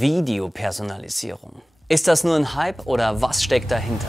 Videopersonalisierung. Ist das nur ein Hype oder was steckt dahinter?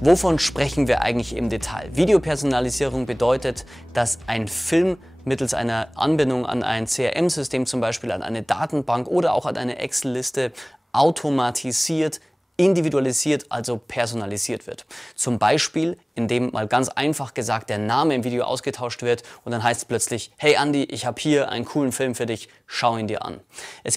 Wovon sprechen wir eigentlich im Detail? Videopersonalisierung bedeutet, dass ein Film mittels einer Anbindung an ein CRM-System, zum Beispiel an eine Datenbank oder auch an eine Excel-Liste automatisiert individualisiert, also personalisiert wird. Zum Beispiel, indem mal ganz einfach gesagt der Name im Video ausgetauscht wird und dann heißt es plötzlich, hey Andy, ich habe hier einen coolen Film für dich, schau ihn dir an. Es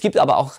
gibt aber auch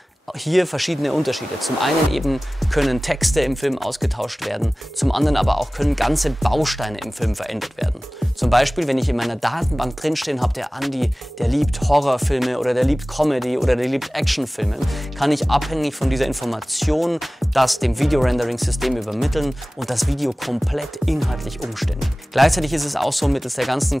hier verschiedene Unterschiede. Zum einen eben können Texte im Film ausgetauscht werden, zum anderen aber auch können ganze Bausteine im Film verändert werden. Zum Beispiel, wenn ich in meiner Datenbank drinstehen habe, der Andi, der liebt Horrorfilme oder der liebt Comedy oder der liebt Actionfilme, kann ich abhängig von dieser Information das dem Video-Rendering-System übermitteln und das Video komplett inhaltlich umstellen. Gleichzeitig ist es auch so, mittels der ganzen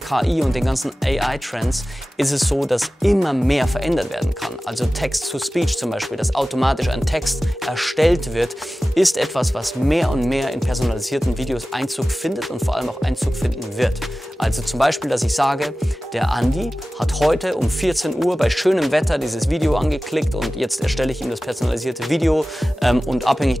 KI und den ganzen AI-Trends ist es so, dass immer mehr verändert werden kann. Also Text-to-Speech zum Beispiel, dass automatisch ein Text erstellt wird, ist etwas, was mehr und mehr in personalisierten Videos Einzug findet und vor allem auch Einzug finden wird. Also zum Beispiel, dass ich sage, der Andi hat heute um 14 Uhr bei schönem Wetter dieses Video angeklickt und jetzt erstelle ich ihm das personalisierte Video ähm, und abhängig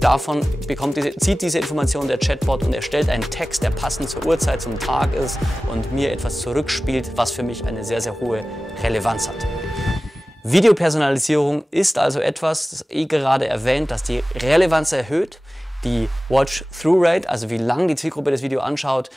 davon bekommt diese, zieht diese Information der Chatbot und erstellt einen Text, der passend zur Uhrzeit, zum Tag ist und mir etwas zurückspielt, was für mich eine sehr, sehr hohe Relevanz hat. Videopersonalisierung ist also etwas, das eh gerade erwähnt, das die Relevanz erhöht, die Watch-Through-Rate, also wie lange die Zielgruppe das Video anschaut,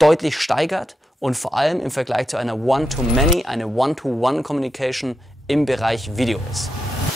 deutlich steigert und vor allem im Vergleich zu einer One-to-Many, eine One-to-One-Communication im Bereich Video ist.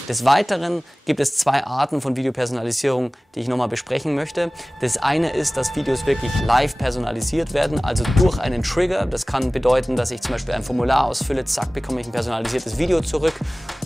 Des Weiteren gibt es zwei Arten von Videopersonalisierung, die ich nochmal besprechen möchte. Das eine ist, dass Videos wirklich live personalisiert werden, also durch einen Trigger. Das kann bedeuten, dass ich zum Beispiel ein Formular ausfülle, zack, bekomme ich ein personalisiertes Video zurück.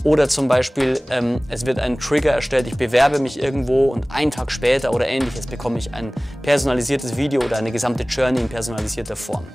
Oder zum Beispiel, ähm, es wird ein Trigger erstellt, ich bewerbe mich irgendwo und einen Tag später oder ähnliches bekomme ich ein personalisiertes Video oder eine gesamte Journey in personalisierter Form.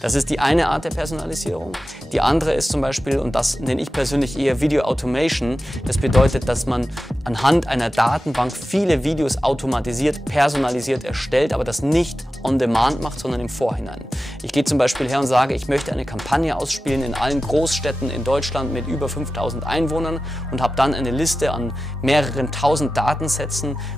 Das ist die eine Art der Personalisierung. Die andere ist zum Beispiel, und das nenne ich persönlich eher Video Automation, das bedeutet, dass man anhand einer Datenbank viele Videos automatisiert, personalisiert erstellt, aber das nicht on demand macht, sondern im Vorhinein. Ich gehe zum Beispiel her und sage, ich möchte eine Kampagne ausspielen in allen Großstädten in Deutschland mit über 5000 Einwohnern und habe dann eine Liste an mehreren tausend Datensätzen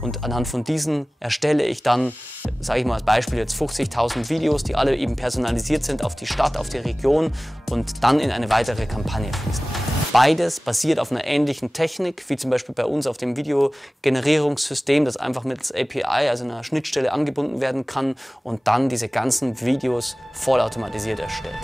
und anhand von diesen erstelle ich dann, sage ich mal als Beispiel jetzt 50.000 Videos, die alle eben personalisiert sind auf die Stadt, auf die Region und dann in eine weitere Kampagne fließen. Beides basiert auf einer ähnlichen Technik, wie zum Beispiel bei uns auf dem Videogenerierungssystem, das einfach mittels API, also einer Schnittstelle angebunden werden kann und dann diese ganzen Videos vollautomatisiert erstellt.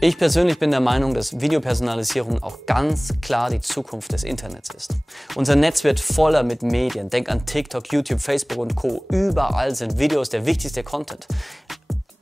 Ich persönlich bin der Meinung, dass Videopersonalisierung auch ganz klar die Zukunft des Internets ist. Unser Netz wird voller mit Medien. Denk an TikTok, YouTube, Facebook und Co. Überall sind Videos der wichtigste Content.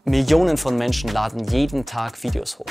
Millionen von Menschen laden jeden Tag Videos hoch.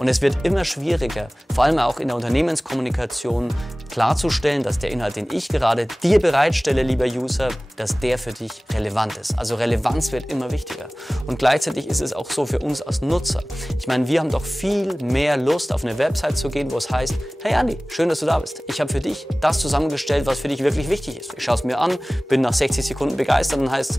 Und es wird immer schwieriger, vor allem auch in der Unternehmenskommunikation, klarzustellen, dass der Inhalt, den ich gerade dir bereitstelle, lieber User, dass der für dich relevant ist. Also Relevanz wird immer wichtiger. Und gleichzeitig ist es auch so für uns als Nutzer. Ich meine, wir haben doch viel mehr Lust, auf eine Website zu gehen, wo es heißt, hey Andy, schön, dass du da bist. Ich habe für dich das zusammengestellt, was für dich wirklich wichtig ist. Ich schaue es mir an, bin nach 60 Sekunden begeistert und heißt,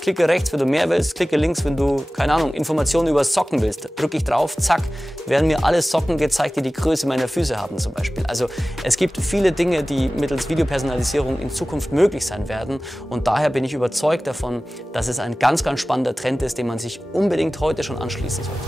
klicke rechts, wenn du mehr willst, klicke links, wenn du, keine Ahnung, Informationen über Socken willst. Drücke ich drauf, zack, werden mir alle Socken gezeigt, die die Größe meiner Füße haben zum Beispiel. Also es gibt viele Dinge, die mittels Videopersonalisierung in Zukunft möglich sein werden und daher bin ich überzeugt davon, dass es ein ganz, ganz spannender Trend ist, den man sich unbedingt heute schon anschließen sollte.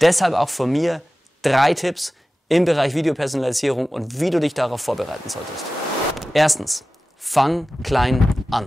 Deshalb auch von mir drei Tipps im Bereich Videopersonalisierung und wie du dich darauf vorbereiten solltest. Erstens, fang klein an.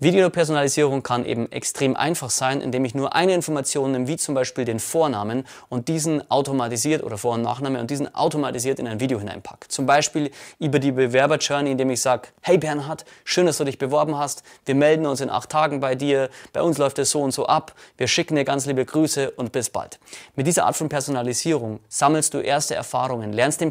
Videopersonalisierung kann eben extrem einfach sein, indem ich nur eine Information nehme, wie zum Beispiel den Vornamen und diesen automatisiert oder Vor- und Nachname und diesen automatisiert in ein Video hineinpacke. Zum Beispiel über die Bewerber-Journey, indem ich sage, hey Bernhard, schön, dass du dich beworben hast, wir melden uns in acht Tagen bei dir, bei uns läuft es so und so ab, wir schicken dir ganz liebe Grüße und bis bald. Mit dieser Art von Personalisierung sammelst du erste Erfahrungen, lernst den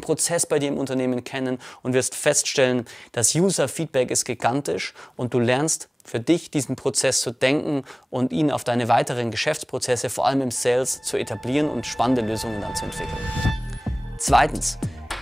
Prozess bei dir im Unternehmen kennen und wirst feststellen, das User-Feedback ist gigantisch und du lernst für dich diesen Prozess zu denken und ihn auf deine weiteren Geschäftsprozesse, vor allem im Sales, zu etablieren und spannende Lösungen dann zu entwickeln. Zweitens,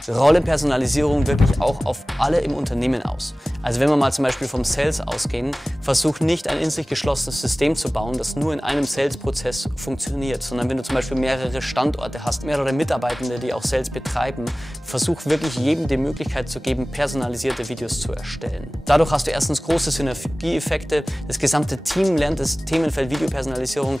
rolle Personalisierung wirklich auch auf alle im Unternehmen aus. Also wenn wir mal zum Beispiel vom Sales ausgehen, versuch nicht ein in sich geschlossenes System zu bauen, das nur in einem Sales-Prozess funktioniert, sondern wenn du zum Beispiel mehrere Standorte hast, mehrere Mitarbeitende, die auch Sales betreiben, versuch wirklich jedem die Möglichkeit zu geben, personalisierte Videos zu erstellen. Dadurch hast du erstens große Synergieeffekte, das gesamte Team lernt das Themenfeld Videopersonalisierung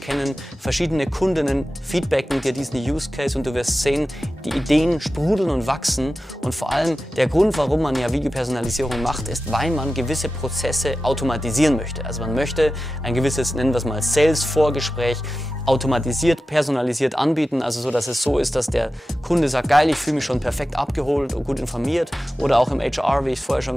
kennen, verschiedene Kundinnen feedbacken dir diesen Use Case und du wirst sehen, die Ideen sprudeln und wachsen und vor allem der Grund, warum man ja Videopersonalisierung macht, ist, weil man gewisse Prozesse automatisieren möchte. Also man möchte ein gewisses, nennen wir es mal, Sales-Vorgespräch automatisiert, personalisiert anbieten, also so, dass es so ist, dass der Kunde sagt, geil, ich fühle mich schon perfekt abgeholt und gut informiert. Oder auch im HR, wie ich vorher schon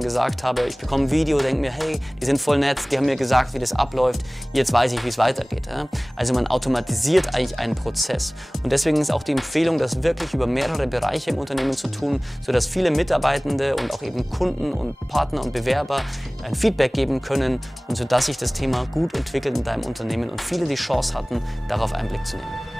gesagt habe, ich bekomme ein Video, denke mir, hey, die sind voll nett, die haben mir gesagt, wie das abläuft, jetzt weiß ich, wie es weitergeht. Also man automatisiert eigentlich einen Prozess. Und deswegen ist auch die Empfehlung, das wirklich über mehrere Bereiche im Unternehmen zu tun, sodass viele Mitarbeitende und auch eben Kunden und Partner und Bewerber ein Feedback geben können und sodass sich das Thema gut entwickelt in deinem Unternehmen und viele die Chance hatten, darauf Einblick zu nehmen.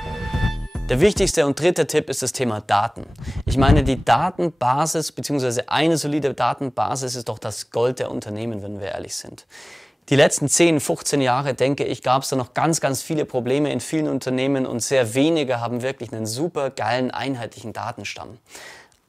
Der wichtigste und dritte Tipp ist das Thema Daten. Ich meine, die Datenbasis bzw. eine solide Datenbasis ist doch das Gold der Unternehmen, wenn wir ehrlich sind. Die letzten 10, 15 Jahre, denke ich, gab es da noch ganz, ganz viele Probleme in vielen Unternehmen und sehr wenige haben wirklich einen super geilen, einheitlichen Datenstamm.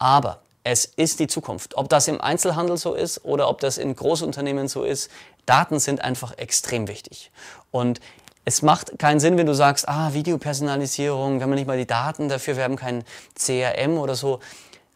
Aber es ist die Zukunft. Ob das im Einzelhandel so ist oder ob das in Großunternehmen so ist, Daten sind einfach extrem wichtig. Und es macht keinen Sinn, wenn du sagst, ah, Videopersonalisierung, wir haben nicht mal die Daten dafür, wir haben kein CRM oder so.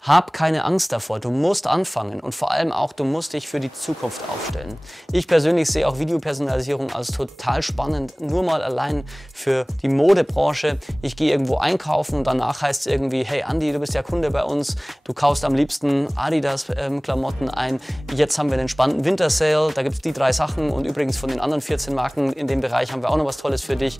Hab keine Angst davor, du musst anfangen und vor allem auch, du musst dich für die Zukunft aufstellen. Ich persönlich sehe auch Videopersonalisierung als total spannend, nur mal allein für die Modebranche. Ich gehe irgendwo einkaufen und danach heißt es irgendwie, hey Andi, du bist ja Kunde bei uns, du kaufst am liebsten Adidas-Klamotten ähm, ein. Jetzt haben wir einen spannenden Winter-Sale, da gibt es die drei Sachen und übrigens von den anderen 14 Marken in dem Bereich haben wir auch noch was Tolles für dich,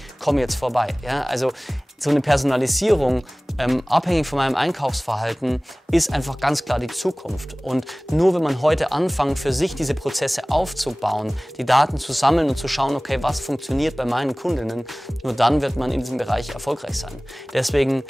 komm jetzt vorbei. Ja, also so eine Personalisierung, ähm, abhängig von meinem Einkaufsverhalten, ist einfach ganz klar die Zukunft. Und nur wenn man heute anfängt, für sich diese Prozesse aufzubauen, die Daten zu sammeln und zu schauen, okay, was funktioniert bei meinen Kundinnen, nur dann wird man in diesem Bereich erfolgreich sein. Deswegen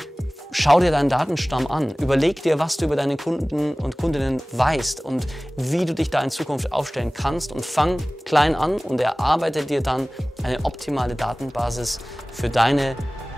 schau dir deinen Datenstamm an, überleg dir, was du über deine Kunden und Kundinnen weißt und wie du dich da in Zukunft aufstellen kannst und fang klein an und erarbeite dir dann eine optimale Datenbasis für deine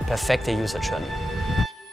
perfekte User Journey.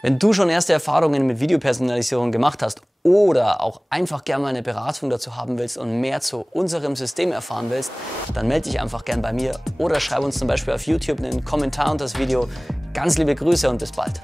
Wenn du schon erste Erfahrungen mit Videopersonalisierung gemacht hast oder auch einfach gerne mal eine Beratung dazu haben willst und mehr zu unserem System erfahren willst, dann melde dich einfach gern bei mir oder schreib uns zum Beispiel auf YouTube einen Kommentar unter das Video. Ganz liebe Grüße und bis bald.